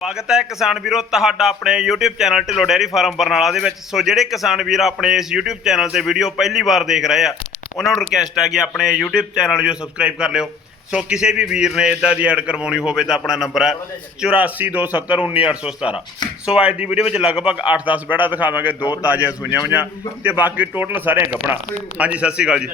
ਸਵਾਗਤ ਹੈ ਕਿਸਾਨ ਵੀਰੋ, ਤੁਹਾਡਾ ਆਪਣੇ YouTube channel Dhillon dairy farm Barnala ਦੇ ਵਿੱਚ। ਸੋ ਜਿਹੜੇ ਕਿਸਾਨ ਵੀਰ ਆਪਣੇ ਇਸ YouTube ਚੈਨਲ ਤੇ ਵੀਡੀਓ ਪਹਿਲੀ ਵਾਰ ਦੇਖ ਰਹੇ ਆ, ਉਹਨਾਂ ਨੂੰ ਰਿਕਵੈਸਟ ਹੈ ਕਿ ਆਪਣੇ YouTube ਚੈਨਲ ਜੋ ਸਬਸਕ੍ਰਾਈਬ ਕਰ ਲਿਓ। ਸੋ ਕਿਸੇ ਵੀ ਵੀਰ ਨੇ ਇਦਾਂ ਦੀ ਐਡ ਕਰਵਾਉਣੀ ਹੋਵੇ ਤਾਂ ਆਪਣਾ ਨੰਬਰ ਹੈ 8427191817 ਸੋ ਅੱਜ ਦੀ ਵੀਡੀਓ ਵਿੱਚ ਲਗਭਗ 8-10 ਬੈੜਾ ਦਿਖਾਵਾਂਗੇ, ਦੋ ਤਾਜ਼ੀਆਂ ਸੂਈਆਂ ਹੋਈਆਂ ਤੇ ਬਾਕੀ ਟੋਟਲ ਸਾਰੇ ਗੱਪਣਾ ਹਾਂਜੀ, ਸਤਿ ਸ਼੍ਰੀ ਅਕਾਲ ਜੀ।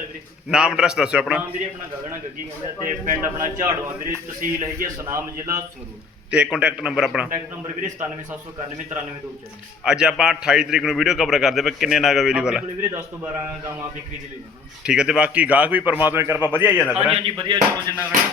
ਨਾਮ ਐਡਰੈਸ ਦੱਸੋ ਆਪਣਾ। ਨਾਮ ਵੀਰੇ ਆਪਣਾ ਗਗਨਾ ਗੱਗੀ ਕਹਿੰਦਾ ਤੇ ਪਿੰਡ ਆਪਣਾ ਝਾੜੂਆ ਵੀਰੇ, ਤਹਿਸੀਲ ਹੈਗੀ ਸਨਾਮ ਜ਼ਿਲ੍ਹਾ ਸੰਗਰੂਰ। ਤੇ ਕੰਟੈਕਟ ਨੰਬਰ ਆਪਣਾ? ਕੰਟੈਕਟ ਨੰਬਰ ਵੀਰੇ 9779193294 ਅੱਜ ਆਪਾਂ 28 ਤਰੀਕ ਨੂੰ ਵੀਡੀਓ ਕਵਰ ਕਰਦੇ ਪਏ ਕਿੰਨੇ ਨਾਗ ਅਵੇਲੇਬਲ ਆ? ਆਪਣੇ ਕੋਲ ਵੀਰੇ 10 ਤੋਂ 12 ਗਾਵਾਂ ਵਿਕਰੀ ਦੀ ਲਈ ਠੀਕ ਹੈ ਤੇ ਬਾਕੀ ਗਾਹਕ ਵੀ ਪਰਮਾਤਮਾ ਦੀ ਕਿਰਪਾ ਵਧੀਆ ਹੀ ਜਾਂਦਾ ਹਾਂਜੀ? ਹਾਂਜੀ ਵਧੀਆ ਜੋ ਜਿੰਨਾ ਕਰਨਾ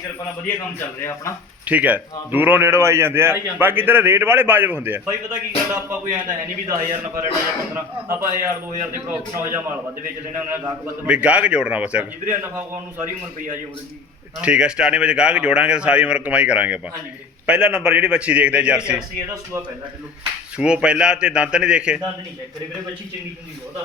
ਮੇਰੀ ਕਿਰਪਾ ਨਾਲ ਵਧੀਆ ਕੰਮ ਚੱਲ ਰਿਹਾ ਆਪਣਾ। ਠੀਕ ਹੈ ਦੂਰੋਂ ਨੇੜੋਂ ਆਈ ਜਾਂਦੇ ਆ। ਆਈ ਜਾਂਦੇ ਬਾਕੀ ਤੇਰੇ ਰੇਟ ਵਾਲੇ ਵਾਜਬ ਹੁੰਦੇ ਆ। ਬਾਈ ਪਤਾ ਕੀ ਗੱਲ ਆ, ਆਪਾਂ ਕੋਈ ਐਂਦਾ ਹੈ ਨਹੀਂ ਵੀ 10000 ਨਫਾ ਲੈਣਾ ਜਾਂ 15 ਆਪਾਂ 1000 2000 ਦੇ ਪ੍ਰੋਫਿਟ ਨਾਲ ਹੋ ਜਾ ਮਾਲ ਵੱਧ ਵੇਚ ਲੈਣਾ ਉਹਨਾਂ ਦਾ ਗਾਹਕ ਵੱਧ ਵੀ ਗਾਹਕ ਜੋੜਨਾ ਬਸ। ਹਾਂਜੀ ਵੀਰੇ ਨਫਾ ਪਾਉਣ ਨੂੰ ਸਾਰੀ ਉਮਰ ਪਈ ਆ ਜੀ ਹੋਰ ਕੀ। ਹਾਂ। ਠੀਕ ਹੈ ਸਟਾਰਟਿੰਗ ਵਿੱਚ ਗਾਹਕ ਜੋੜਾਂਗੇ ਤਾਂ ਸਾਰੀ ਉਮਰ ਕਮਾਈ ਕਰਾਂਗੇ ਆਪਾਂ। ਹਾਂਜੀ ਵੀਰੇ। ਪਹਿਲਾ ਨੰਬਰ ਜਿਹੜੀ ਬੱਚੀ ਦੇਖਦੇ ਆ ਜਰਸੀ। ਜਰਸੀ ਇਹਦਾ ਸੂਆ ਪਹਿਲਾ ਕਿਲੋ। ਸੂਓ ਪਹਿਲਾ ਤੇ ਦੰਦ ਨਹੀਂ ਦੇਖੇ। ਦੰਦ ਨਹੀਂ ਚੈੱਕ ਕਰੇ ਵੀਰੇ ਬੱਚੀ ਚੰਗੀ ਚੰਗੀ ਬਹੁਤ ਆ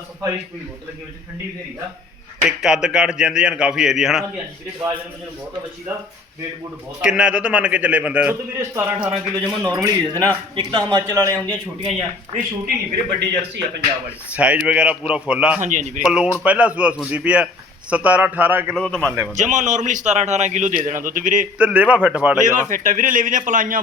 ਸਫ਼ਾਈ ਕੋਈ ਬਹੁਤ ਲੱਗੀ ਵਿੱਚ ਠੰਡੀ ਫੇਰੀ ਆ। ਤੇ ਕੱਦ ਕਾਠ ਜਿੰਦ ਜਾਨ ਕਾਫੀ ਹੈ ਇਹਦੀ ਹਨਾ? ਹਾਂਜੀ ਹਾਂਜੀ ਵੀਰੇ ਬਾਜਨ ਵਜਨ ਬਹੁਤ ਆ ਬੱਚੀ ਦਾ weight ਬੂਟ ਬਹੁਤ ਆ। ਕਿੰਨਾ ਦੁੱਧ ਮੰਨ ਕੇ ਚੱਲੇ ਬੰਦਾ? ਦੁੱਧ ਵੀਰੇ 17 18 ਕਿਲੋ ਜਮਾ ਨਾਰਮਲੀ ਦੇ ਦੇਣਾ। ਇੱਕ ਤਾਂ ਹਿਮਾਚਲ ਵਾਲਿਆਂ ਹੁੰਦੀਆਂ ਛੋਟੀਆਂ ਜਿਹੀਆਂ। ਇਹ ਛੋਟੀ ਨਹੀਂ ਵੀਰੇ ਵੱਡੀ ਜਰਸੀ ਆ ਪੰਜਾਬ ਵਾਲੀ। ਸਾਈਜ਼ ਵਗੈਰਾ ਪੂਰਾ ਫੁੱਲ ਆ। ਹਾਂਜੀ ਹਾਂਜੀ ਵੀਰੇ। ਪਲੂਣ ਪਹਿਲਾ ਸੂਆ ਸੁੰਦੀ ਪਈ ਆ। 17 18 ਕਿਲੋ ਦੁੱਧ ਮੰਨ ਲੈ ਬੰਦਾ। ਜਮਾ ਨਾਰਮਲੀ 17 18 ਕਿਲੋ ਦੇ ਦੇਣਾ ਦੁੱਧ ਵੀਰੇ। ਤੇ ਲੇਵਾ ਫਿੱਟ ਫਾੜ ਲੇਵਾ ਜਾ ਫਿੱਟ ਆ ਵੀਰੇ ਲੇਵੀ ਦੀਆਂ ਪਲਾਈਆਂ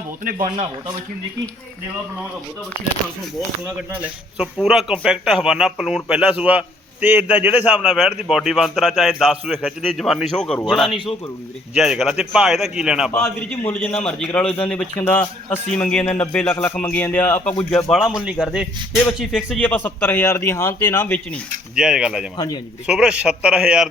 ਬਹੁਤ ਨੇ ਬਣਨਾ ਬਹੁਤ ਬੱਚੀ ਨੂੰ ਦੇਖੀ। ਲੇਵਾ ਬਣਾਉਣਾ ਬਹੁਤ ਬੱਚੀ ਦਾ ਖਾਣ ਬਹੁਤ ਸੋਹਣਾ ਕੱਢਣਾ ਲੈ। ਸੋ ਪੂਰਾ ਕੰਪੈਕਟ ਹਵਾਨਾ ਪਲੂਣ ਪਹਿਲਾ ਸੂਆ। ਤੇ ਇਦਾਂ ਜਿਹੜੇ ਹਿਸਾਬ ਨਾਲ ਬੈਠ ਦੀ ਬਾਡੀ ਬੰਤਰਾ ਚਾਹੇ 10 ਸੂਏ ਖਿੱਚਦੀ ਜਵਾਨੀ ਸ਼ੋ ਕਰੂ ਹਨਾ ਜਵਾਨੀ ਸ਼ੋ ਕਰੂਗੀ ਵੀਰੇ। ਜੈ ਜਗਲਾ ਤੇ ਭਾਅ ਇਹਦਾ ਕੀ ਲੈਣਾ ਆਪਾਂ? ਆ ਵੀਰ ਜੀ ਮੁੱਲ ਜਿੰਨਾ ਮਰਜ਼ੀ ਕਰਾ ਲਓ ਇਦਾਂ ਦੇ ਬੱਚਿਆਂ ਦਾ 80 ਮੰਗੇ ਜਾਂਦੇ 90 ਲੱਖ ਲੱਖ ਮੰਗੇ ਜਾਂਦੇ ਆ ਆਪਾਂ ਕੋਈ ਬਾਹਲਾ ਮੁੱਲ ਨਹੀਂ ਕਰਦੇ। ਇਹ ਬੱਚੀ ਫਿਕਸ ਜੀ ਆਪਾਂ 70000 ਦੀ ਹਾਂ ਤੇ ਨਾ ਵੇਚਣੀ। ਜੈ ਜਗਲਾ ਜਮਾ। ਹਾਂਜੀ ਹਾਂਜੀ ਵੀਰੇ। ਸੋ ਵੀਰੇ 77000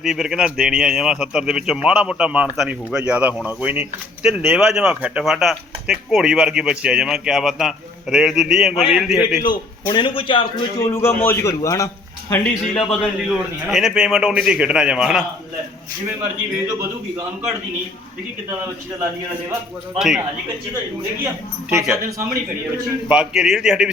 ਦੀ ਵੀਰ ਕਹਿੰਦਾ ਦੇਣੀ ਆ ਜਮਾ 70 ਦੇ ਵਿੱਚੋਂ ਮਾੜਾ ਮੋਟਾ ਮਾਨਤਾ ਨਹੀਂ ਹੋਊਗਾ ਜ਼ਿਆਦਾ ਹੋਣਾ ਕੋਈ ਨਹੀਂ। ਤੇ ਲੇਵਾ ਜਮਾ ਫਿੱਟ ਫਾਟਾ ਤੇ ਘੋੜੀ ਵਰਗੀ ਬੱਚੀ ਆ ਜਮਾ ਕਿਆ ਬਾਤਾਂ ਰੇਲ ਦੀ ਲੀ ਅੰਗੋ ਰੀਲ ਦੀ ਹੱਡੀ। ਹੁਣ ਇਹਨੂੰ ਕੋਈ 4 ਕਿਲੋ ਚੋਲੂਗਾ ਮौज ਕਰੂਗਾ ਹਨਾ? ਠੰਡੀ ਸੀਲਾ ਬਦਲਣ ਦੀ ਲੋੜ ਨਹੀਂ ਹਨਾ ਇਹਨੇ ਪੇਮੈਂਟ ਉਨੀ ਦੀ ਖੇਡਣਾ ਜਮਾ ਹਨਾ ਹਾਂ, ਲੈ, ਜਿਵੇਂ ਮਰਜ਼ੀ ਵੇਚ ਦੋ ਵਧੂਗੀ ਗਾਂ ਨੂੰ ਘਟਦੀ ਨਹੀਂ। ਦੇਖੀ ਕਿੱਦਾਂ ਦਾ ਬੱਚੀ ਦਾ ਲਾਲੀ ਵਾਲਾ ਦੇਵਾ ਠੀਕ। ਬਾਨਾ ਜੀ ਕੱਚੀ ਤਾਂ ਜ਼ਰੂਰ ਹੈਗੀ ਆ। ਠੀਕ ਹੈ। ਹੈ ਦਿਨ ਸਾਹਮਣੇ ਹੀ ਖੜੀ ਹੈ ਬੱਚੀ ਬਾਕੀ ਰੀਲ ਦੀ ਹੱਡੀ ਵੀ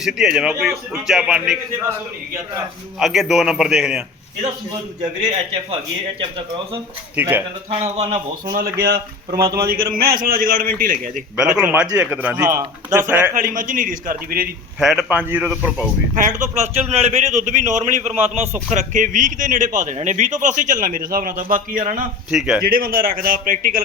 ਸਿੱਧੀ ਆ ਜਮਾ ਕੋਈ ਉੱਚਾ ਪਾਣੀ ਕਿਸੇ ਪਾਸੋਂ ਨਹੀਂ ਹੈਗੀ ਆਪਣਾ ਅੱਗੇ ਦੋ ਨੰਬਰ ਦੇਖਦੇ ਆ ਇਹਦਾ ਸੂਬਾ ਦੂਜਾ ਵੀਰੇ ਐਚਐਫ ਆ ਗਈ ਐਚਐਫ ਦਾ ਕ੍ਰਾਸ ਠੀਕ ਹੈ। ਕਹਿੰਦਾ ਥਾਣਾ ਹਵਾਨਾ ਬਹੁਤ ਸੋਹਣਾ ਲੱਗਿਆ ਪ੍ਰਮਾਤਮਾ ਦੀ ਕਰਮ ਮੈਂ ਸਾਲਾ ਜਗਾੜਮੈਂਟ ਹੀ ਲੱਗਿਆ ਇਹਦੇ। ਬਿਲਕੁਲ ਮੱਝ ਹੀ ਇੱਕ ਤਰ੍ਹਾਂ ਦੀ। ਹਾਂ ਤੇ 10 ਲੱਖ ਵਾਲੀ ਮੱਝ ਨਹੀਂ ਰੀਸ ਕਰਦੀ ਵੀਰੇ ਦੀ ਫੈਟ 5 ਤੋਂ ਉੱਪਰ ਪਾਊਗੀ। ਫੈਟ ਤੋਂ ਪਲੱਸ ਚੱਲਣ ਵਾਲੇ ਵੀਰੇ ਦੁੱਧ ਵੀ ਨਾਰਮਲੀ ਪ੍ਰਮਾਤਮਾ ਸੁੱਖ ਰੱਖੇ 20 ਦੇ ਨੇੜੇ ਪਾ ਦੇਣਾ ਨੇ 20 ਤੋਂ ਪਲੱਸ ਹੀ ਚੱਲਣਾ ਮੇਰੇ ਹਿਸਾਬ ਨਾਲ ਤਾਂ। ਬਾਕੀ ਯਾਰ ਹਨਾ ਠੀਕ ਹੈ। ਜਿਹੜੇ ਬੰਦਾ ਰੱਖਦਾ ਪ੍ਰੈਕਟੀਕਲ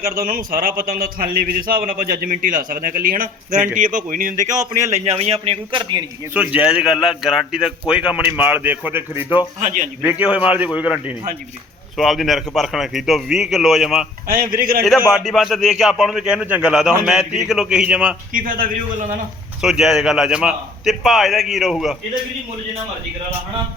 ਕਰਦਾ ਉਹਨਾਂ ਨੂੰ ਸਾਰਾ ਪਤਾ ਹੁੰਦਾ ਥਾਲੇ ਵੀ ਦੇ ਹਿਸਾਬ ਨਾਲ ਆਪਾਂ ਜੱਜਮੈਂਟ ਹੀ ਲਾ ਸਕਦੇ ਹਾਂ ਇਕੱਲੀ ਹਨਾ? ਗਾਰੰਟੀ ਆਪਾਂ ਕੋਈ ਨਹੀਂ ਦਿੰਦੇ ਕਿਉਂ? ਆਪਣੀਆਂ ਲਈਆਂ ਹੋਈਆਂ ਆਪਣੀਆਂ ਕੋਈ ਕਰਦੀਆਂ ਨਹੀਂ ਹੈਗੀਆਂ ਸੋ ਜਾਇਜ਼ ਗੱਲ ਆ ਗਾਰੰਟੀ ਦਾ ਕੋਈ ਕੰਮ ਨਹੀਂ ਮਾਲ ਦੇਖੋ ਤੇ ਖਰੀਦੋ। ਹਾਂਜੀ ਹਾਂਜੀ। ਵੀਰੇ ਵਿਕੇ ਹੋਏ ਮਾਲ ਦੀ ਕੋਈ ਗਾਰੰਟੀ ਨਹੀਂ। ਹਾਂਜੀ ਵੀਰੇ। ਸੋ ਆਪਦੀ ਨਿਰਖ ਪਰਖਣਾ ਖਰੀਦੋ 20 ਕਿਲੋ ਜਮਾ। ਐ ਵੀਰੇ ਗਾਰੰਟੀ ਇਹਦਾ ਬਾਡੀ ਬੰਦ ਦੇਖ ਕੇ ਆਪਾਂ ਨੂੰ ਵੀ ਕਹਿਣ ਨੂੰ ਚੰਗਾ ਲੱਗਦਾ। ਹੁਣ ਮੈਂ 30 ਕਿਲੋ ਕਹੀ ਜਮਾ। ਕੀ ਫਾਇਦਾ ਵੀਰੇ ਉਹ ਗੱਲਾਂ ਦਾ ਨਾ? ਸੋ ਜਾਇਜ਼ ਗੱਲ ਆ ਜਮਾ। ਤੇ ਭਾਅ ਇਹਦਾ ਕੀ ਰਹੂਗਾ? ਇਹਦਾ ਵੀਰੇ ਮੁੱਲ ਜਿੰਨਾ ਮਰਜ਼ੀ ਕਰਾ ਲਾ ਹਨਾ?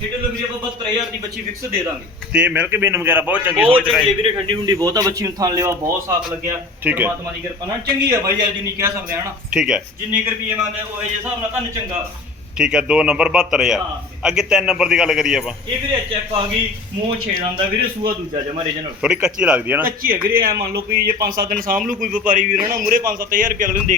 ਇਹਦੇ ਲੋ ਵੀਰੇ ਆਪਾਂ 72000 ਦੀ ਬੱਚੀ ਫਿਕਸ ਦੇ ਦਾਂਗੇ। ਤੇ ਮਿਲਕ ਬੀਨ ਵਗੈਰਾ ਬਹੁਤ ਚੰਗੀ ਸੋਚ ਚੰਗੀ ਹੈ ਰਹੀ ਵੀਰੇ ਠੰਡੀ ਹੁੰਡੀ ਬਹੁਤ ਆ ਬੱਚੀ ਨੂੰ ਥਾਂ ਲੈਵਾ ਬਹੁਤ ਸਾਫ਼ ਲੱਗਿਆ। ਪਰਮਾਤਮਾ ਦੀ ਕਿਰਪਾ ਨਾਲ। ਚੰਗੀ ਆ ਬਾਈ ਯਾਰ ਜਿੰਨੀ ਕਹਿ ਸਕਦੇ ਹਨਾ? ਠੀਕ ਹੈ। ਜਿੰਨੇ ਕੁ ਰੁਪਏ ਮੰਗਦੇ ਉਹ ਜੇ ਹਿਸਾਬ ਨਾਲ ਤੁਹਾਨੂੰ ਚੰਗਾ। ਠੀਕ ਹੈ 2 ਨੰਬਰ 72000 ਹਾਂ। ਅੱਗੇ 3 ਨੰਬਰ ਦੀ ਗੱਲ ਕਰੀਏ ਆਪਾਂ। ਇਹ ਵੀਰੇ ਚੈੱਕ ਆ ਗਈ ਮੂੰਹ ਛੇੜ ਆਂਦਾ ਵੀਰੇ ਸੂਆ ਦੂਜਾ ਜਮਾ ਰੀਜਨਲ ਥੋੜੀ ਕੱਚੀ ਲੱਗਦੀ ਹੈ ਨਾ। ਕੱਚੀ ਹੈ ਵੀਰੇ ਐ ਮੰਨ ਲਓ ਕੋਈ ਜੇ 5-7 ਦਿਨ ਸਾਂਭ ਲੂ ਕੋਈ ਵਪਾਰੀ ਵੀਰ ਹਨਾ ਮੂਰੇ 5-7000 ਰੁਪਏ ਅਗਲੇ ਨੂੰ ਦੇ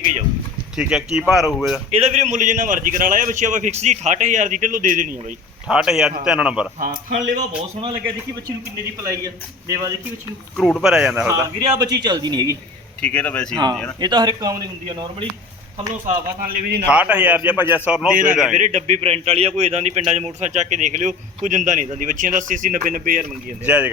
ਕੇ ਜਾਊ। ਠੀਕ ਹੈ ਕੀ ਭਾਅ ਰਹੂਗਾ ਇਹਦਾ? ਇਹਦਾ ਵੀਰੇ ਮੁੱਲ ਜਿੰਨਾ ਮਰਜ਼ੀ ਕਰਾ ਲਾਇਆ ਬੱਚੀ ਆਪਾਂ ਫਿਕਸ ਜੀ 68000 ਦੀ ਢਿੱਲੋ ਦੇ ਦੇਣੀ ਆ ਬਾਈ। 68000 ਦੀ 3 ਨੰਬਰ। ਹਾਂ ਥਣ ਲੈਵਾ ਬਹੁਤ ਸੋਹਣਾ ਲੱਗਿਆ ਦੇਖੀ ਬੱਚੀ ਨੂੰ ਕਿੰਨੇ ਦੀ ਪਲਾਈ ਆ। ਦੇਵਾ ਦੇਖੀ ਬੱਚੀ ਨੂੰ। ਕਰੂਟ ਭਰਿਆ ਜਾਂਦਾ ਹਾਂ ਹੁੰਦਾ ਵੀਰੇ ਆ ਬੱਚੀ ਚੱਲਦੀ ਨਹੀਂ ਹੈਗੀ। ਠੀਕ ਹੈ ਤਾਂ ਵੈਸੇ ਹੀ ਹੁੰਦੀ ਹੈ ਹਾਂ ਨਾ। ਇਹ ਤਾਂ ਹਰ ਇੱਕ ਕੰਮ ਦੀ ਹੁੰਦੀ ਆ ਨਾਰਮਲੀ ਥੱਲੋਂ ਸਾਫ਼ ਆ ਥਣ ਲੈਵੀ ਦੀ 68000 ਦੀ ਆਪਾਂ ਜੈਸ ਔਰ ਨੋ ਦੇ ਦੇ ਦਾਂਗੇ ਦਾਂਗੇ। ਵੀਰੇ ਡੱਬੀ ਪ੍ਰਿੰਟ ਵਾਲੀ ਆ ਕੋਈ ਇਦਾਂ ਦੀ ਪਿੰਡਾਂ 'ਚ ਮੋਟਰਸਾਈਕਲ ਚੱਕ ਕੇ ਦੇਖ ਲਿਓ ਕੋਈ ਦਿੰਦਾ ਨਹੀਂ ਇਦਾਂ ਦੀ। ਬੱਚੀਆਂ ਦਾ 80 90 90000 ਮੰਗੀ ਜਾਂਦੇ ਆ। ਜਾਇਜ਼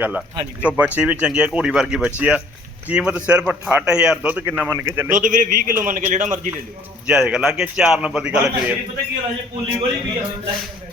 ਗੱਲ। ਆ ਹਾਂਜੀ ਵੀਰੇ। ਸੋ ਬੱਚੀ ਵੀ ਚੰਗੀ ਹੈ ਘੋੜੀ ਵਰਗੀ ਬੱਚੀ ਆ। ਕੀਮਤ ਸਿਰਫ 68000 ਦੁੱਧ ਕਿੰਨਾ ਮੰਨ ਕੇ ਚੱਲੇ? ਦੁੱਧ ਵੀਰੇ 20 ਕਿਲੋ ਮੰਨ ਕੇ ਜਿਹੜਾ ਮਰਜ਼ੀ ਲੈ ਲਿਓ। ਜਾਇਜ਼ ਗੱਲ ਆ ਅੱਗੇ 4 ਨੰਬਰ ਦੀ ਗੱਲ ਕਰੀਏ। ਵੀਰੇ ਪਤਾ ਕੀ ਗੱਲ ਆ ਜੇ ਪੋਲੀ ਵਾਲੀ ਵੀ ਆ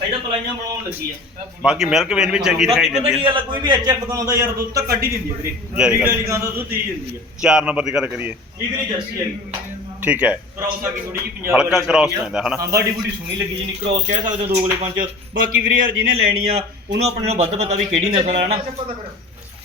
ਇਹਦਾ ਪਲਾਈਆਂ ਬਣਾਉਣ ਲੱਗੀ ਆ। ਬਾਕੀ ਮਿਲਕ ਵੇਨ ਵੀ ਚੰਗੀ ਦਿਖਾਈ ਬਾਕੀ ਪਤਾ ਦਿੰਦੀ ਕੀ ਗੱਲ ਆ ਕੋਈ ਵੀ ਐਚਐਫ ਬਣਾਉਂਦਾ ਯਾਰ ਦੁੱਧ ਤਾਂ ਕੱਢ ਹੀ ਦਿੰਦੀ ਆ ਵੀਰੇ। ਜੈ ਜੈ। ਵੀਰੇ ਵਾਲੀ ਗਾਂ ਦਾ ਦੁੱਧ ਦੇ ਹੀ ਦਿੰਦੀ ਆ। ਹੈ 4 ਨੰਬਰ ਦੀ ਗੱਲ ਕਰੀਏ। ਇਹ ਵੀਰੇ ਜਰਸੀ ਹੈਗੀ। ਠੀਕ ਹੈ ਕ੍ਰਾਸ ਆ ਗਈ ਥੋੜੀ ਜਿਹੀ ਪੰਜਾਬ ਹਲਕਾ cross। ਪੈਂਦਾ, ਹਨਾ? ਹਾਂ ਬਾਡੀ ਬੂਡੀ ਸੋਹਣੀ ਲੱਗੀ ਜੀ ਨਹੀਂ ਕ੍ਰਾਸ ਕਹਿ ਸਕਦੇ ਹੋ ਦੋਗਲੇ ਪੰਜ ਬਾਕੀ ਵੀਰੇ ਯਾਰ ਜਿਹਨੇ ਲੈਣੀ ਆ ਉਹਨੂੰ ਆਪਣੇ ਨਾਲ ਵੱਧ ਪਤਾ ਵੀ ਕਿਹੜੀ ਨਸਲ ਆ ਨਾ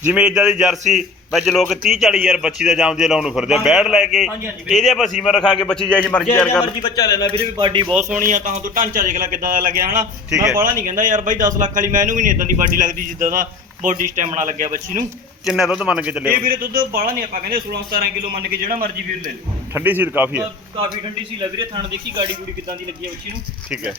ਜਿਵੇਂ ਇਦਾਂ ਦੀ ਜਰਸੀ ਵਿੱਚ ਲੋਕ 30 40 ਹਜ਼ਾਰ ਬੱਚੀ ਦਾ ਜਾਮ ਦੇ ਲਾਉਣ ਨੂੰ ਫਿਰਦੇ ਆ ਬੈੜ ਲੈ ਕੇ ਹਾਂਜੀ, ਹਾਂਜੀ ਵੀਰੇ। ਇਹਦੇ ਆਪਾਂ ਸੀਮਾ ਰਖਾ ਕੇ ਬੱਚੀ ਜਾਈ ਮਰਜ਼ੀ ਜੇ ਤਿਆਰ ਕਰ ਮਰਜ਼ੀ ਬੱਚਾ ਲੈ ਲੈ ਵੀਰੇ ਵੀ ਬਾਡੀ ਬਹੁਤ ਸੋਹਣੀ ਆ ਤਾਂ ਤੂੰ ਢਾਂਚਾ ਦੇਖ ਲੈ ਕਿਦਾਂ ਦਾ ਲੱਗਿਆ ਹਨਾ ਠੀਕ ਮੈਂ ਹੈ। ਬਾਹਲਾ ਨਹੀਂ ਕਹਿੰਦਾ ਯਾਰ ਬਾਈ 10 ਲੱਖ ਵਾਲੀ ਮੈਨੂੰ ਵੀ ਨਹੀਂ ਇਦਾਂ ਦੀ ਬਾਡੀ ਲੱਗਦੀ ਜਿੱਦਾਂ ਦਾ ਬੋਡੀ ਸਟੈਮਨਾ ਲੱਗਿਆ ਬੱਚੀ ਨੂੰ ਕਿੰਨਾ ਦੁੱਧ ਮੰਨ ਕੇ ਇਹ ਚੱਲੇ ਵੀਰੇ ਦੁੱਧ ਬਾਲਾ ਨਹੀਂ ਆਪਾਂ ਕਹਿੰਦੇ 16 17 ਕਿਲੋ ਮੰਨ ਕੇ ਜਿਹੜਾ ਮਰਜ਼ੀ ਵੀਰ ਲੈ ਲਓ ਠੰਡੀ ਸੀਲ ਕਾਫੀ ਹੈ। ਕਾਫੀ ਠੰਡੀ ਸੀ ਲੱਗ ਵੀਰੇ ਥਣ ਦੇਖੀ ਗਾੜੀ ਗੂੜੀ ਕਿਦਾਂ ਦੀ ਲੱਗੀ ਹੈ ਬੱਚੀ ਨੂੰ। ਠੀਕ ਹੈ।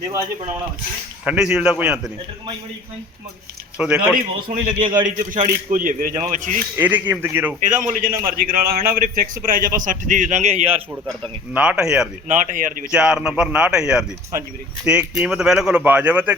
ਦੇਵਾਜੇ ਬਣਾਉਣਾ ਬੱਚੀ ਨੇ। ਠੰਡੀ ਸੀਲ ਦਾ ਕੋਈ ਅੰਤ ਨਹੀਂ। ਇੱਧਰ ਕਮਾਈ ਕਮਾ ਕੇ। ਸੋ ਦੇਖੋ। ਗਾੜੀ ਬਹੁਤ ਸੋਹਣੀ ਲੱਗੀ ਹੈ ਗਾੜੀ ਤੇ ਪਛਾੜੀ ਇੱਕੋ ਜਿਹੀ ਹੈ ਵੀਰੇ ਜਮਾ ਬੱਚੀ ਦੀ। ਇਹਦੀ ਕੀਮਤ ਕੀ ਰਹੂ? ਇਹਦਾ ਮੁੱਲ ਜਿੰਨਾ ਮਰਜ਼ੀ ਕਰਾ ਲਾ ਹਨਾ ਵੀਰੇ? ਫਿਕਸ ਪ੍ਰਾਈਸ ਆਪਾਂ 60 ਦੀ ਦੇ ਦਾਂਗੇ 1000 ਛੋੜ ਕਰ ਦਾਂਗੇ। 69000 ਦੀ। 69000 ਦੀ ਵਿੱਚ ਚਾਰ ਨੰਬਰ 69000 ਦੀ। ਹਾਂਜੀ ਵੀਰੇ। ਤੇ ਕੀਮਤ ਬਿਲਕੁਲ ਵਾਜਬ ਹੈ ਤੇ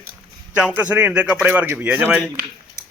ਚਮਕ ਸਰੀਨ ਦੇ ਕੱਪੜੇ ਵਰਗੀ ਵੀ ਹੈ ਜਮਾ ਜੀ।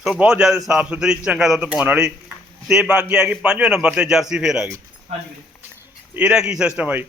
ਸੋ ਬਹੁਤ ਜ਼ਿਆਦਾ ਸਾਫ਼ ਸੁਥਰੀ ਚੰਗਾ ਦੁੱਧ ਪਾਉਣ ਵਾਲੀ। ਤੇ ਬਾਕੀ ਆ ਗਈ ਪੰਜਵੇਂ ਨੰਬਰ ਤੇ ਜਰਸੀ ਫੇਰ ਆ ਗਈ। ਹਾਂਜੀ ਵੀਰੇ। ਇਹਦਾ ਕੀ ਸਿਸਟਮ ਆ ਜੀ?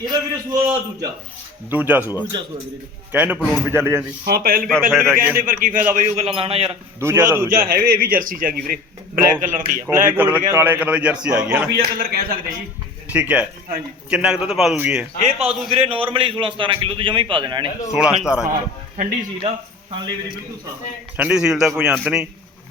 ਇਹਦਾ ਵੀਰੇ ਸੂਆ ਦੂਜਾ। ਦੂਜਾ ਸੂਆ। ਦੂਜਾ ਸੂਆ ਵੀਰੇ ਇਹਦਾ। ਕਹਿਣ ਨੂੰ ਪਲੂਨ ਵੀ ਚੱਲ ਜਾਂਦੀ। ਹਾਂ ਪਹਿਲ ਵੀ ਪਰ ਪਹਿਲ ਫਾਇਦਾ ਵੀ ਕੀ ਕਹਿੰਦੇ ਪਰ ਕੀ ਫਾਇਦਾ ਬਈ ਉਹ ਗੱਲਾਂ ਦਾ ਹਨਾ ਯਾਰ? ਦੂਜਾ ਸੂਆ ਤਾਂ ਦੂਜਾ। ਦੂਜਾ। ਹੈ ਵੀ ਇਹ ਵੀ ਜਰਸੀ ਚ ਆ ਗਈ ਵੀਰੇ। ਬਲੈਕ ਕਲਰ ਦੀ ਆ ਕਾਫੀ gold ਕਲਰ ਕਾਲੇ ਕਲਰ ਦੀ ਜਰਸੀ ਆ ਗਈ ਹੈ ਨਾ ਕਲਰ ਕਹਿ ਸਕਦੇ ਜੀ। ਠੀਕ ਹੈ। ਹਾਂਜੀ। ਕਿੰਨਾ ਕੁ ਦੁੱਧ ਪਾ ਦੂਗੀ ਇਹ? ਇਹ ਪਾ ਦੂ ਵੀਰੇ ਨਾਰਮਲੀ 16 17 ਕਿਲੋ ਤੇ ਜਮਾ ਹੀ ਪਾ ਦੇਣਾ ਇਹਨੇ। 16 17 ਹਾਂ, ਕਿਲੋ। ਠੰਡੀ ਸੀ ਦਾ ਥਾਂ ਲਈ ਵੀਰੇ ਬਿਲਕੁਲ ਸਾਫ਼ ਠੰਡੀ ਸੀਲ ਦਾ ਕੋਈ ਅੰਤ ਨਹੀਂ।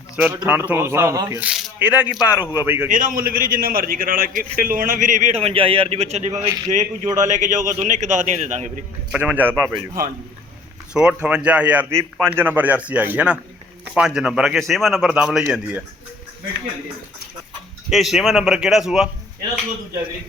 ਸੋ ਠੰਡ ਤੋਂ ਸੋਹਣਾ ਮੁੱਠਿਆ। ਇਹਦਾ ਕੀ ਭਾਰ ਹੋਊਗਾ ਬਈ ਗੱਗੀ ਇਹਦਾ ਮੁੱਲ ਵੀਰੇ ਜਿੰਨਾ ਮਰਜ਼ੀ ਕਰਾ ਲਾ ਕਿ ਕਿਲੋ ਹਨਾ ਵੀਰੇ ਵੀ 58000 ਦੀ ਬੱਚਾ ਦੇਵਾਂਗੇ। ਜੇ ਕੋਈ ਜੋੜਾ ਲੈ ਕੇ ਜਾਊਗਾ ਦੋਨੇ ਇੱਕ ਦਸ ਦੀਆਂ ਦੇ ਦਾਂਗੇ ਵੀਰੇ। 55 ਦਾ ਭਾਪੇ ਜੀ। ਹਾਂਜੀ। ਸੋ 58000 ਦੀ 5 ਨੰਬਰ ਜਰਸੀ ਆ ਗਈ ਹੈ ਨਾ? 5 ਨੰਬਰ ਅਗੇ 6ਵਾਂ ਨੰਬਰ ਦਮ ਲਈ ਜਾਂਦੀ ਹੈ ਇਹ 6ਵਾਂ ਨੰਬਰ ਕਿਹੜਾ ਸੂਆ? ਇਹਦਾ ਸੂਆ ਦੂਜਾ ਵੀਰੇ।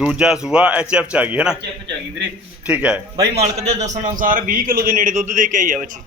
ਦੂਜਾ ਸੂਆ ਐਚਐਫ ਚ ਆ ਗਈ ਹੈ ਨਾ? ਚੈੱਕ ਚ ਆ ਗਈ ਵੀਰੇ। ਠੀਕ ਹੈ। ਬਾਈ ਮਾਲਕ ਦੇ ਦੱਸਣ ਅਨੁਸਾਰ 20 ਕਿਲੋ ਦੇ ਨੇੜੇ ਦੁੱਧ ਦੇ ਕੇ ਆਈ ਆ ਬੱਚੀ।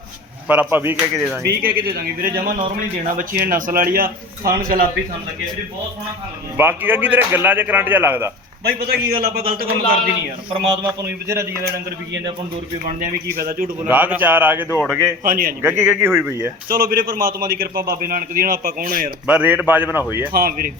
ਪਰ ਆਪਾਂ 20 ਕਹਿ ਕੇ ਦੇ ਦਾਂਗੇ। 20 ਕਹਿ ਕੇ ਦੇ ਦਾਂਗੇ। ਵੀਰੇ ਜਮਾ ਨਾਰਮਲੀ ਦੇਣਾ ਬੱਚੀ ਨੇ ਨਸਲ ਵਾਲੀ ਆ ਖਾਣ ਗੁਲਾਬੀ ਥਣ ਲੱਗੇ ਵੀਰੇ ਬਹੁਤ ਸੋਹਣਾ ਖਾਣ ਲੱਗਿਆ। ਬਾਕੀ ਗੱਗੀ ਤੇਰੇ ਗੱਲਾਂ 'ਚ ਕਰੰਟ ਜਿਹਾ ਲੱਗਦਾ। ਬਾਈ ਪਤਾ ਕੀ ਗੱਲ ਆਪਾਂ ਗਲਤ ਕੰਮ ਕਰਦੀ ਨਹੀਂ ਯਾਰ। ਪਰਮਾਤਮਾ ਆਪਾਂ ਨੂੰ ਵੀ ਬਥੇਰਾ ਦੀ ਜਾਂਦਾ ਡੰਗਰ ਵਿਕੀ ਜਾਂਦੇ ਆਪਾਂ ਨੂੰ 2 ਰੁਪਏ ਬਣਦੇ ਆ ਵੀ ਕੀ ਫਾਇਦਾ ਝੂਠ ਬੋਲਣ ਗਾਹਕ ਦਾ ਚਾਰ ਆ ਕੇ ਦੌੜ ਗਏ। ਹਾਂਜੀ ਹਾਂਜੀ। ਗੱਗੀ ਗੱਗੀ ਹੋਈ ਪਈ ਹੈ। ਚਲੋ ਵੀਰੇ ਪਰਮਾਤਮਾ ਦੀ ਕਿਰਪਾ ਬਾਬੇ ਨਾਨਕ ਦੀ ਨਾਲ ਆਪਾਂ ਕੌਣ ਆ ਯਾਰ? ਪਰ ਰੇਟ ਬਾਜਬ ਨਾ ਹੋਈ ਹੈ। ਹਾਂ ਵੀਰੇ।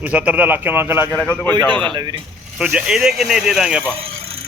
ਤੂੰ 70 ਦਾ ਲੱਖ ਮੰਗ ਲਾ ਕੇ ਲਗਾ ਤੇ ਕੋਈ ਕੋਈ ਤਾਂ ਜਾਉਣਾ ਗੱਲ ਹੈ ਵੀਰੇ। ਸੋ ਜੇ ਇਹਦੇ ਕਿੰਨੇ ਦੇ ਦਾਂਗੇ ਆਪਾਂ?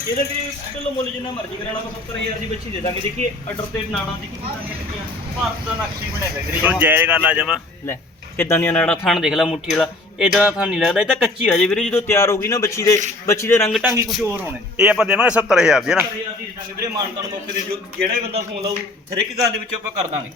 ਇਹਦਾ ਵੀਰੇ ਚਲੋ ਮੁੱਲ ਜਿੰਨਾ ਮਰਜ਼ੀ ਕਰਾ ਲਾ ਆਪਾਂ 70000 ਦੀ ਬੱਚੀ ਦੇ ਦਾਂਗੇ। ਦੇਖੀਏ ਆਰਡਰ ਤੇ ਨਾੜਾਂ ਦੀ ਕਿੰਨੀਆਂ? ਲੱਗੀਆਂ ਭਾਰਤ ਦਾ ਨਕਸ਼ੀ ਬਣਿਆ ਹੋਇਆ ਵੀਰੇ। ਜਾਇਜ਼ ਗੱਲ ਆ ਜਮਾ। ਲੈ ਕਿੱਦਾਂ ਦੀਆਂ ਨਾੜਾਂ ਥਣ ਦੇਖ ਲੈ ਮੁੱਠੀ ਵਾਲਾ। ਇਦਾਂ ਦਾ ਥਣ ਨਹੀਂ ਲੱਗਦਾ ਇਹ ਤਾਂ ਕੱਚੀ ਆ ਜੇ ਵੀਰੇ ਜਦੋਂ ਤਿਆਰ ਹੋ ਗਈ ਨਾ ਬੱਚੀ ਦੇ ਬੱਚੀ ਦੇ ਰੰਗ ਢੰਗੀ ਕੁਝ ਹੋਰ ਹੋਣੇ ਇਹ ਆਪਾਂ ਦੇਵਾਂਗੇ 70000 ਦੀ ਹੈ ਨਾ। 70000 ਦੀ ਦੇ ਦਾਂਗੇ ਵੀਰੇ ਮਾਨਤਾਂ ਨੂੰ ਮੌਕੇ ਦੇ ਜੋ ਜਿਹੜਾ ਵੀ ਬੰਦਾ ਫੋਨ ਲਾਊ ਹਰ ਇੱਕ ਗੱਲ ਦੇ ਵਿੱਚ ਆਪਾਂ ਕਰ ਦਾਂਗੇ।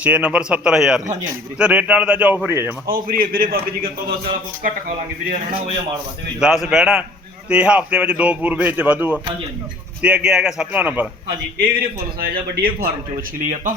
6 ਨੰਬਰ 70000 ਦੀ। ਹਾਂਜੀ ਹਾਂਜੀ ਵੀਰੇ। ਤੇ ਰੇਟ ਨਾਲ ਤਾਂ ਜਾ ਆਫਰ ਹੀ ਹੈ ਜਮਾ। ਆਓ ਵੀਰੇ ਵੀਰੇ ਬਾਬੇ ਦੀ ਕਿਰਪਾ ਬਸ ਆਪਾਂ ਘੱਟ ਖਾ ਲਾਂਗੇ ਵੀਰੇ ਹਨਾ ਹੋ ਜਾ ਮਾਲ ਵਾਤੇ ਵਿੱਚ 10 ਬਹਿਣਾ। ਤੇ ਹਫ਼ਤੇ ਵਿੱਚ ਦੋ ਪੂਰਬੇ ਚ ਵਾਧੂ ਆ। ਹਾਂਜੀ ਹਾਂਜੀ। ਤੇ ਅੱਗੇ ਆਏਗਾ 7ਵਾਂ ਨੰਬਰ। ਹਾਂਜੀ ਇਹ ਵੀਰੇ ਫੁੱਲ ਸਾਈਜ਼ ਆ ਵੱਡੀ ਇਹ ਫਾਰਮ ਚੋਂ ਵੱਛੀ ਲਈ ਆਪਾਂ।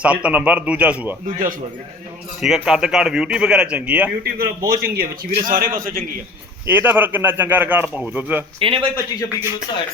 7 ਨੰਬਰ ਦੂਜਾ ਸੂਆ। ਦੂਜਾ ਸੂਆ ਵੀਰੇ। ਠੀਕ ਹੈ ਕੱਦ ਕਾਠ ਬਿਊਟੀ ਵਗੈਰਾ ਚੰਗੀ ਆ। ਬਿਊਟੀ ਵੀਰੇ ਬਹੁਤ ਚੰਗੀ ਆ ਬੱਚੀ ਵੀਰੇ ਸਾਰੇ ਪਾਸੇ ਚੰਗੀ ਆ। ਇਹ ਤਾਂ ਫਿਰ ਕਿੰਨਾ ਚੰਗਾ ਰਿਕਾਰਡ ਪਾਉ ਦੁੱਧ ਦਾ। ਇਹਨੇ ਬਾਈ 25 26 ਕਿਲੋ ਤਾਂ ਹੈ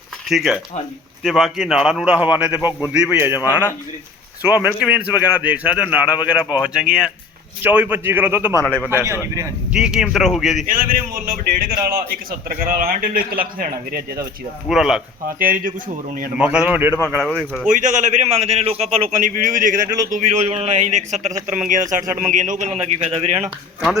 ਠੀਕ ਹੈ। ਹਾਂਜੀ। ਤੇ ਬਾਕੀ ਨਾੜਾ ਨੂੜਾ ਹਵਾਨੇ ਤੇ ਬਹੁਤ ਗੁੰਦੀ ਪਈ ਜਮਾ ਹਨਾ? ਵੀਰੇ। ਸੋ ਆ ਮਿਲਕ ਵੀਨਸ ਵਗੈਰਾ ਦੇਖ ਸਕਦੇ ਹੋ ਨਾੜਾ ਵਗੈਰਾ ਬਹੁਤ ਚੰਗੀਆਂ। 24 25 ਕਿਲੋ ਦੁੱਧ ਮੰਨ ਲਏ ਬੰਦੇ ਹਾਂਜੀ ਹਾਂਜੀ ਵਾਰ। ਵੀਰੇ ਹਾਂਜੀ। ਕੀ ਕੀਮਤ ਰਹੂਗੀ ਇਹਦੀ? ਇਹਦਾ ਵੀਰੇ ਮੁੱਲ ਅਬ 1.5 ਕਰਾ ਲਾ 170 ਕਰਾ ਲਾ ਹਾਂ ਢਿੱਲੋ 1 ਲੱਖ ਦੇਣਾ ਵੀਰੇ ਅੱਜ ਇਹਦਾ ਬੱਚੀ ਦਾ। ਪੂਰਾ ਲੱਖ? ਹਾਂ ਤਿਆਰੀ ਦੇ ਕੁਝ ਹੋਰ ਹੋਣੀ ਆ ਮੌਕਾ ਤਾਂ ਮੈਂ ਡੇਢ ਮੰਗ ਲਾ ਉਹਦੇ ਫਿਰ। ਉਹੀ ਤਾਂ ਗੱਲ ਹੈ ਵੀਰੇ ਮੰਗਦੇ ਨੇ ਲੋਕ ਆਪਾਂ ਲੋਕਾਂ ਦੀ ਵੀਡੀਓ ਵੀ ਦੇਖਦੇ ਢਿੱਲੋ ਤੂੰ ਵੀ ਰੋਜ਼ ਬਣਾਉਣਾ ਹੈ 70 70 ਮੰਗੀਆਂ ਦਾ 60 60 ਮੰਗੀਆਂ ਦਾ ਉਹ ਗੱਲਾਂ ਦਾ ਕੀ ਫਾਇਦਾ ਵੀਰੇ ਹਨਾ? ਕੰਧ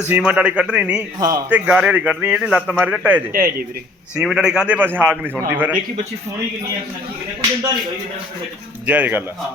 ਸੀਮੈਂਟ ਵਾਲੀ ਕੱਢਣੀ ਨਹੀਂ ਹਾਂ। ਤੇ ਗਾਰੇ ਵਾਲੀ ਕੱਢਣੀ ਇਹਦੀ ਲੱਤ ਮਾਰੀ ਤੇ ਢਹਿ ਜੇ। ਟੈ ਜੇ ਵੀਰੇ। ਸੀਮੈਂਟ ਵਾਲੀ ਕੰਧੇ ਪਾਸੇ ਹਾਕ ਨਹੀਂ ਸੁਣਦੀ ਹਾਂ, ਫਿਰ। ਦੇਖੀ ਬੱਚੀ ਸੋਹਣੀ ਕਿੰਨੀ ਆ ਸੁਨੱਖੀ ਕਿੰਨੀ ਆ, ਕੋਈ ਦਿੰਦਾ ਨਹੀਂ ਬਾਈ ਇਹਦੇ ਵਿੱਚ ਜਾਇਜ਼ ਗੱਲ ਆ। ਹਾਂ।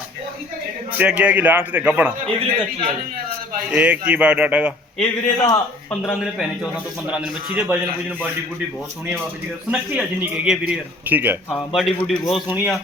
ਤੇ ਅੱਗੇ ਹੈਗੀ ਲਾਸਟ ਤੇ ਗੱਬਣ। ਇਹ ਵੀਰੇ ਕੱਚੀ ਆ ਜੀ। ਇਹ ਕੀ ਬਾਇਓਡਾਟਾ ਇਹਦਾ ਇਹ ਵੀਰੇ ਦਾ 15 ਦਿਨ ਪੈਣੇ 14 ਤੋਂ 15 ਦਿਨ ਬੱਚੀ ਦੇ ਵਜਨ ਵਜਨ ਬਾਡੀ ਬੁੱਡੀ ਬਹੁਤ ਸੋਹਣੀ ਆ ਬਾਬੇ ਦੀ। ਸੁਨੱਖੀ ਆ ਜਿੰਨੀ ਕਹੇਗੀ ਵੀਰੇ ਯਾਰ। ਠੀਕ ਹੈ। ਹਾਂ ਬਾਡੀ ਬੁੱਡੀ ਬਹੁਤ ਸੋਹਣੀ ਆ।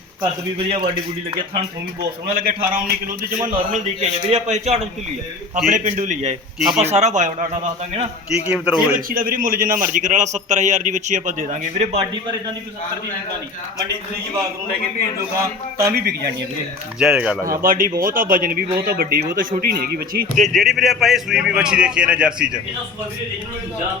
ਕੱਦ ਵੀ ਵਧੀਆ ਬਾਡੀ ਬੁੱਡੀ ਲੱਗਿਆ ਥਣ ਥਣ ਵੀ ਬਹੁਤ ਸੋਹਣਾ ਲੱਗਿਆ 18 19 ਕਿਲੋ ਦੀ ਜਮਾ ਨਾਰਮਲ ਦੇ ਕੇ ਆਏ ਵੀਰੇ ਆਪਾਂ ਇਹ ਝਾੜੂ ਤੋਂ ਲਈ ਆਪਣੇ ਪਿੰਡੂ ਲਈ ਆਏ ਆਪਾਂ ਸਾਰਾ ਬਾਇਓ ਡਾਟਾ ਦੱਸ ਦਾਂਗੇ ਨਾ। ਕੀ ਕੀਮਤ ਇਹ ਰਹੂਗੀ ਬੱਚੀ ਦਾ ਵੀਰੇ ਮੁੱਲ ਜਿੰਨਾ ਮਰਜ਼ੀ ਕਰਾ ਲਾ 70000 ਦੀ ਬੱਚੀ ਆਪਾਂ ਦੇ ਦਾਂਗੇ। ਵੀਰੇ ਬਾਡੀ ਪਰ ਇਦਾਂ ਦੀ ਕੋਈ 70 ਦੀ ਹੁੰਦਾ ਨਹੀਂ। ਮੰਡੀ ਤੁਸੀਂ ਜਵਾਗ ਨੂੰ ਲੈ ਕੇ ਭੇਜ ਦੋਗਾ ਤਾਂ ਵੀ ਵਿਕ ਜਾਣੀ ਹੈ ਵੀਰੇ। ਜਾਇਜ਼ ਗੱਲ ਆ ਹਾਂ ਜੀ। ਬਾਡੀ ਬਹੁਤ ਆ ਵਜਨ ਵੀ ਬਹੁਤ ਆ ਵੱਡੀ ਬਹੁਤ ਆ ਛੋਟੀ ਨਹੀਂ ਹੈਗੀ ਬੱਚੀ। ਤੇ ਜਿਹੜੀ ਵੀਰੇ ਆਪਾਂ ਇਹ ਸੂਈ ਵੀ ਬੱਚੀ ਦੇਖੀ ਹੈ ਨਾ ਜਰਸੀ 'ਚ। ਇਹਦਾ ਸੁਭਾ ਵੀਰੇ ਰੀਜਨਲ ਦੂਜਾ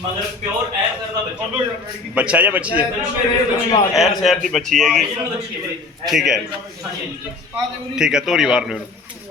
ਮਗਰ ਪਿਓਰ ਐਰ ਕਰਦਾ ਬੱਚਾ। ਬੱਚਾ ਜਾਂ ਬੱਚੀ ਹੈ। ਐਰ ਸ਼ਹਿਰ ਦੀ ਬੱਚੀ ਹੈਗੀ। ਠੀਕ ਹੈ। ਠੀਕ ਹੈ ਧੋਰੀ ਵਾਰ ਨੂੰ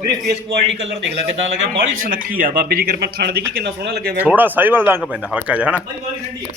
ਵੀਰੇ ਫੇਸ ਕੁਆਲਿਟੀ ਕਲਰ ਦੇਖ ਲੈ ਕਿਦਾਂ ਲੱਗਿਆ। ਬਾਹਲੀ ਸੁਨੱਖੀ ਆ। ਬਾਬੇ ਦੀ ਕਿਰਪਾ ਥਣ ਦੇਖੀ ਕਿੰਨਾ ਸੋਹਣਾ ਲੱਗਿਆ ਬੈਠ ਥੋੜਾ ਸਾਈਵਲ ਰੰਗ ਪੈਂਦਾ ਹਲਕਾ ਜਿਹਾ ਹਨਾ? ਬਾਈ ਬਾਹਲੀ ਠੰਡੀ ਆ।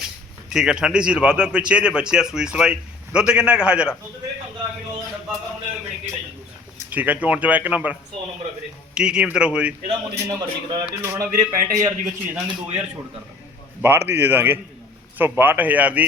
ਠੀਕ ਹੈ ਠੰਡੀ ਸੀਲ ਵਾਧੋ ਪਿੱਛੇ ਇਹਦੇ ਬੱਚੇ ਆ ਸੂਈ ਸਵਾਈ। ਦੁੱਧ ਕਿੰਨਾ ਕੁ ਹਾਜ਼ਰ ਆ? ਦੁੱਧ ਵੀਰੇ 15 ਕਿਲੋ ਦਾ ਡੱਬਾ ਕਰਾਉਂਦੇ ਹੋਏ ਮਿਣ ਕੇ ਲੈ ਜਾਂਦੂ ਠੀਕ ਹੈ ਚੋਣ ਚਵਾ ਇੱਕ ਨੰਬਰ। 100 ਨੰਬਰ ਵੀਰੇ। ਕੀ ਕੀਮਤ ਰਹੂ ਇਹਦੀ? ਇਹਦਾ ਮੁੱਲ ਜਿੰਨਾ ਮਰਜ਼ੀ ਕਰਾ ਲਾ। ਢਿੱਲੋ ਹਣਾ ਵੀਰੇ 65000 ਦੀ ਬੱਚੀ ਦੇ ਦਾਂਗੇ 2000 ਛੋੜ ਕਰ ਬਾਹਰ ਦੀ ਦੇ ਦਾਂਗੇ। ਸੋ 62000 ਦੀ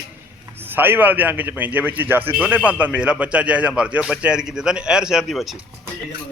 ਸਾਈਵਾਲ ਦੇ ਅੰਗ ਚ ਪੈਂਦੇ ਵਿੱਚ ਜਾਸੀ ਦੋਨੇ ਪੰਦਾ ਮੇਲ ਆ, ਬੱਚਾ ਜਿਹੋ ਜਿਹਾ ਮਰਜ਼ੀ ਬੱਚਾ ਐਦ ਕੀ ਦੇਦਾ ਨਹੀਂ ਐਰ ਸ਼ਹਿਰ ਦੀ ਬੱਚੀ।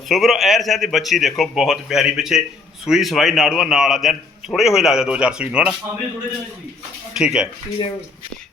ਸੋ ਬਰੋ ਐਰ ਸ਼ਹਿਰ ਦੀ ਬੱਚੀ ਦੇਖੋ, ਬਹੁਤ ਪਿਆਰੀ ਪਿੱਛੇ ਸੂਈ ਸਵਾਈ ਨਾੜੂਆਂ ਨਾਲ ਆਦਿਆਂ ਥੋੜੇ ਹੋਏ ਲੱਗਦਾ ਦੋ ਚਾਰ ਸੂਈ ਨੂੰ ਹਨਾ? ਹਾਂ ਵੀਰੇ ਥੋੜੇ ਦਿਨ ਸੀ ਠੀਕ ਹੈ।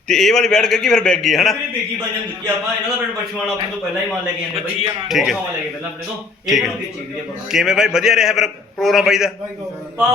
ਤੇ ਇਹ ਵਾਲੀ ਬੈਠ ਕੇ ਫਿਰ ਬੈਗ ਗਈ ਹਨਾ? ਵੀਰੇ ਬੇਗੀ ਬਾਜਨ ਦਿੱਤੀ ਆਪਾਂ ਇਹਨਾਂ ਦਾ ਪਿੰਡ ਬਚਵਾਣਾ ਆਪਣੇ ਤੋਂ ਪਹਿਲਾਂ ਹੀ ਮਾਲ ਲੈ ਕੇ ਆਂਦੇ ਬਾਈ। ਠੀਕ ਹੈ। ਬਹੁਤ ਲੈ ਕੇ ਪਹਿਲਾਂ ਆਪਣੇ ਤੋਂ। ਠੀਕ ਇਹ ਹੈ। ਨੂੰ ਵੇਚੀ ਵੀਰੇ ਆਪਾਂ। ਕਿਵੇਂ ਬਾਈ? ਵਧੀਆ ਰਿਹਾ ਫਿਰ ਪ੍ਰੋਗਰਾਮ ਬਾਈ ਦਾ? ਪਾ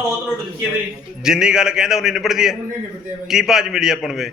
ਬਹੁਤ ਰੋਟ ਦਿੱਤੀ ਹੈ ਵੀਰੇ। ਜਿੰਨੀ ਗੱਲ ਕਹਿੰਦਾ ਉਨੀ ਨਿਬੜਦੀ ਹੈ। ਕੀ ਭਾਜ ਮਿਲੀ ਆਪਾਂ ਨੂੰ ਵੇ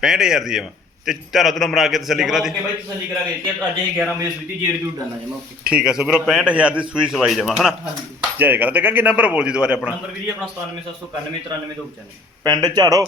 65000 ਦੀ। ਹੈ। ਵਾ ਤੇ ਧਾਰਾ ਤੋਂ ਮਰਾ ਕੇ ਤਸੱਲੀ ਕਰਾ ਦੇ। ਓਕੇ ਬਾਈ ਤਸੱਲੀ ਕਰਾ ਕੇ ਕਿ ਅੱਜ ਇਹ 11 ਵਜੇ ਸੂਈ ਜੇੜ ਜੂੜ ਡਾਣਾ ਜਮਾ ਓਕੇ। ਠੀਕ ਹੈ ਸੋ ਵੀਰੋ 65000 ਦੀ ਸੂਈ ਸਵਾਈ ਜਮਾ ਹਨਾ? ਹਾਂਜੀ। ਜੈ ਕਰ। ਤੇ ਕਿ ਨੰਬਰ ਬੋਲ ਦੀ ਦੁਬਾਰੇ ਆਪਣਾ। ਨੰਬਰ ਵੀ ਜੀ ਆਪਣਾ 9779993295 ਪਿੰਡ ਝਾੜੋ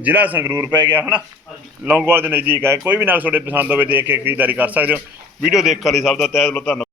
ਜ਼ਿਲ੍ਹਾ ਸੰਗਰੂਰ ਪੈ ਗਿਆ ਹਨਾ? ਹਾਂਜੀ। ਲੌਂਗੋਵਾਲ ਦੇ ਨਜ਼ਦੀਕ ਹੈ ਕੋਈ ਵੀ ਨਾਲ ਤੁਹਾਡੇ ਪਸੰਦ ਹੋਵੇ ਦੇਖ ਕੇ ਖਰੀਦਦਾਰੀ ਕਰ ਸਕਦੇ ਹੋ। ਵੀਡੀਓ ਦੇਖਣ ਲਈ ਸਭ ਦਾ ਤਹਿ ਦਿਲੋਂ ਧੰਨਵਾਦ।